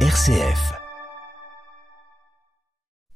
RCF.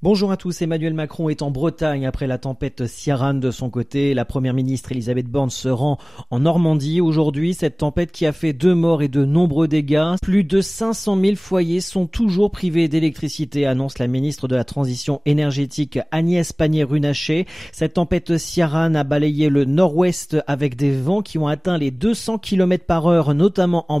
Bonjour à tous, Emmanuel Macron est en Bretagne après la tempête Ciaran de son côté. La première ministre Elisabeth Borne se rend en Normandie aujourd'hui. Cette tempête qui a fait deux morts et de nombreux dégâts. Plus de 500 000 foyers sont toujours privés d'électricité, annonce la ministre de la Transition énergétique Agnès Pannier-Runacher. Cette tempête Ciaran a balayé le nord-ouest avec des vents qui ont atteint les 200 km par heure, notamment en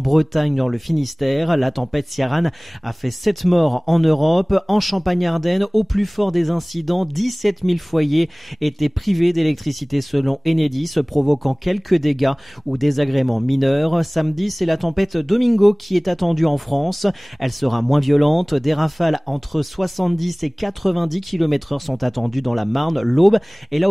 Bretagne dans le Finistère. La tempête Ciaran a fait sept morts en Europe, en Champagne-Ardenne, au plus fort des incidents, 17 000 foyers étaient privés d'électricité selon Enedis, provoquant quelques dégâts ou désagréments mineurs. Samedi, c'est la tempête Domingo qui est attendue en France. Elle sera moins violente. Des rafales entre 70 et 90 km heure sont attendues dans la Marne, l'Aube et la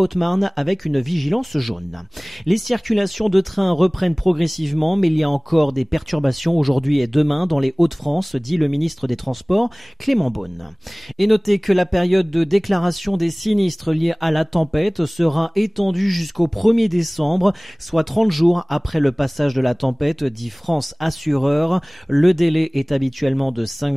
Haute-Marne avec une vigilance jaune. Les circulations de trains reprennent progressivement, mais il y a encore des perturbations aujourd'hui et demain dans les Hauts-de-France, dit le ministre des Transports, Clément Beaune. Et notez que la période de déclaration des sinistres liés à la tempête sera étendue jusqu'au 1er décembre, soit 30 jours après le passage de la tempête, dit France Assureur. Le délai est habituellement de 5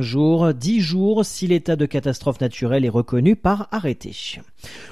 jours, 10 jours si l'état de catastrophe naturelle est reconnu par arrêté.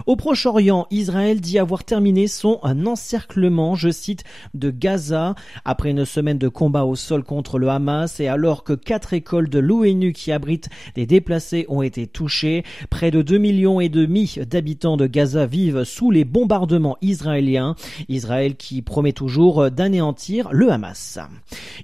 Au Proche-Orient, Israël dit avoir terminé son encerclement, je cite, de Gaza après une semaine de combat au sol contre le Hamas et alors que quatre écoles de l'ONU qui abritent des déplacés ont été touchées. Près de 2 millions et demi d'habitants de Gaza vivent sous les bombardements israéliens. Israël qui promet toujours d'anéantir le Hamas.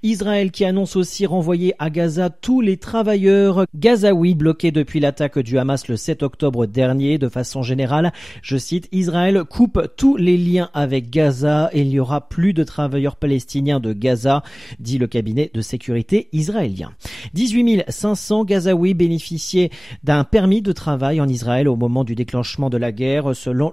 Israël qui annonce aussi renvoyer à Gaza tous les travailleurs gazaouis bloqués depuis l'attaque du Hamas le 7 octobre dernier de façon générale. Je cite, Israël coupe tous les liens avec Gaza et il n'y aura plus de travailleurs palestiniens de Gaza, dit le cabinet de sécurité israélien. 18 500 Gazaouis bénéficiaient d'un permis de travail en Israël au moment du déclenchement de la guerre selon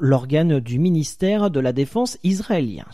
l'organe du ministère de la Défense israélien.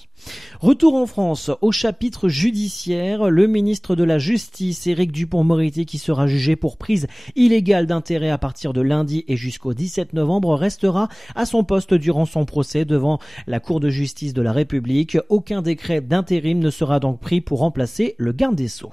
Retour en France au chapitre judiciaire, le ministre de la Justice Éric Dupont-Moretti qui sera jugé pour prise illégale d'intérêt à partir de lundi et jusqu'au 17 novembre restera à son poste durant son procès devant la Cour de justice de la République. Aucun décret d'intérim ne sera donc pris pour remplacer le garde des Sceaux.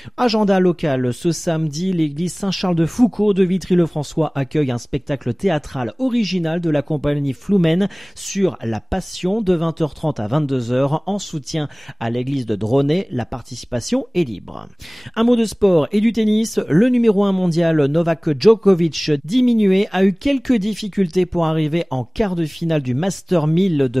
Agenda local. Ce samedi, l'église Saint-Charles de Foucault de Vitry-le-François accueille un spectacle théâtral original de la compagnie Floumen sur la Passion de 20h30 à 22h en soutien à l'église de Dronay. La participation est libre. Un mot de sport et du tennis. Le numéro 1 mondial Novak Djokovic diminué a eu quelques difficultés pour arriver en quart de finale du Master 1000 de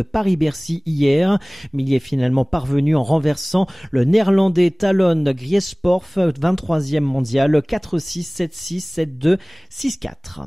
Paris-Bercy hier. Mais il est finalement parvenu en renversant le néerlandais Talon Griesporf 23 troisième mondial 4-6, 7-6, 7-2, 6-4.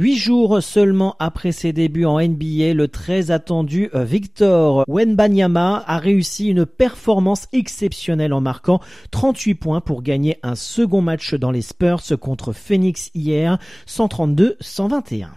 Huit jours seulement après ses débuts en NBA, le très attendu euh, Victor Wenbanyama a réussi une performance exceptionnelle en marquant 38 points pour gagner un second match dans les Spurs contre Phoenix hier, 132-121.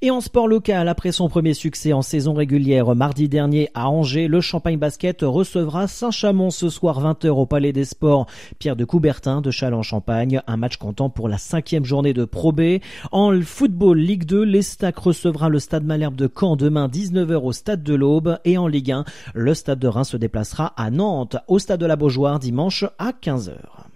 Et en sport local, après son premier succès en saison régulière mardi dernier à Angers, le Champagne Basket recevra Saint-Chamond ce soir 20h au Palais des Sports. Pierre de Coubertin de Châlons-Champagne, un match comptant pour la cinquième journée de Pro B. En football Ligue 2, l'Estac recevra le Stade Malherbe de Caen demain 19h au Stade de l'Aube. Et en Ligue 1, le Stade de Reims se déplacera à Nantes au Stade de la Beaujoire dimanche à 15h.